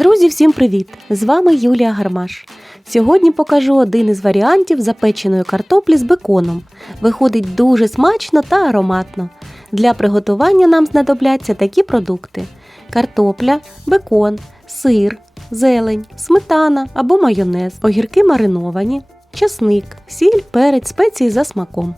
Друзі, всім привіт! З вами Юлія Гармаш. Сьогодні покажу один із варіантів запеченої картоплі з беконом. Виходить дуже смачно та ароматно. Для приготування нам знадобляться такі продукти: картопля, бекон, сир, зелень, сметана або майонез, огірки мариновані, часник, сіль, перець, спеції за смаком.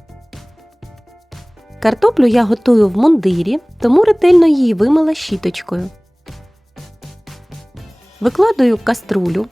Картоплю я готую в мундирі, тому ретельно її вимила щіточкою. Викладаю каструлю.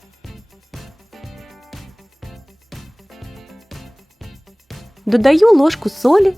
Додаю ложку солі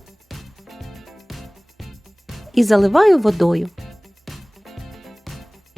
і заливаю водою.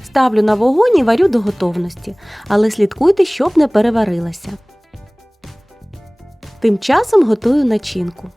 Ставлю на вогонь і варю до готовності, але слідкуйте, щоб не переварилася. Тим часом готую начинку.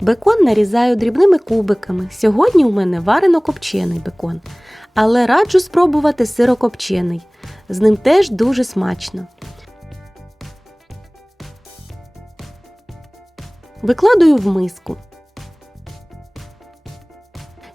Бекон нарізаю дрібними кубиками. Сьогодні у мене варено копчений бекон. Але раджу спробувати сирокопчений. З ним теж дуже смачно. Викладую в миску.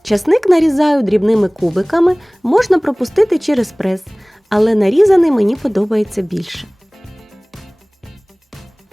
Часник нарізаю дрібними кубиками, можна пропустити через прес, але нарізаний мені подобається більше.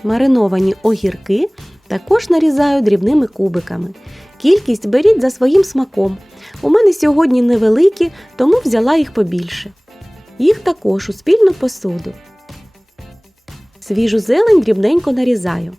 Мариновані огірки також нарізаю дрібними кубиками. Кількість беріть за своїм смаком. У мене сьогодні невеликі, тому взяла їх побільше. Їх також у спільну посуду. Свіжу зелень дрібненько нарізаю.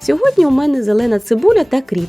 Сьогодні у мене зелена цибуля та кріп.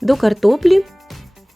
До картоплі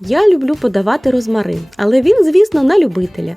я люблю подавати розмарин, але він, звісно, на любителя.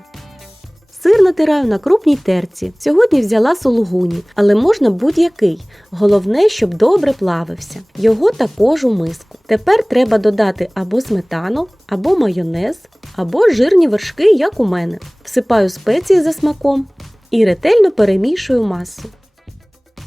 Сир натираю на крупній терці. Сьогодні взяла сулугуні, але можна будь-який. Головне, щоб добре плавився. Його також у миску. Тепер треба додати або сметану, або майонез, або жирні вершки, як у мене. Всипаю спеції за смаком і ретельно перемішую масу.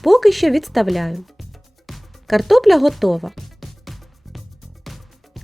Поки що відставляю. Картопля готова.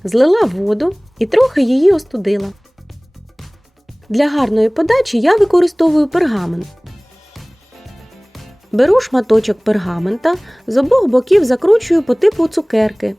Злила воду і трохи її остудила. Для гарної подачі я використовую пергамент. Беру шматочок пергамента, з обох боків закручую по типу цукерки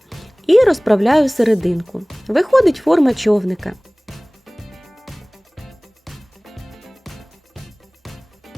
і розправляю серединку. Виходить форма човника.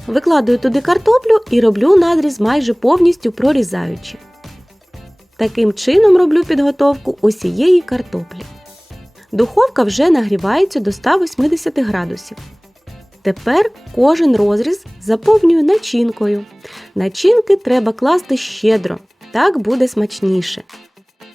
Викладаю туди картоплю і роблю надріз майже повністю прорізаючи. Таким чином роблю підготовку усієї картоплі. Духовка вже нагрівається до 180 градусів. Тепер кожен розріз заповнюю начинкою. Начинки треба класти щедро, так буде смачніше.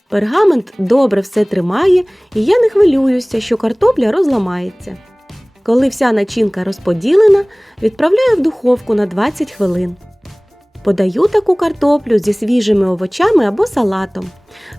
Пергамент добре все тримає, і я не хвилююся, що картопля розламається. Коли вся начинка розподілена, відправляю в духовку на 20 хвилин. Подаю таку картоплю зі свіжими овочами або салатом.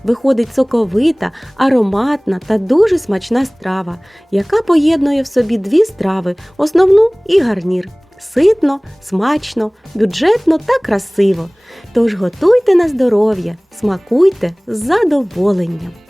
Виходить соковита, ароматна та дуже смачна страва, яка поєднує в собі дві страви основну і гарнір. Ситно, смачно, бюджетно та красиво. Тож готуйте на здоров'я, смакуйте з задоволенням.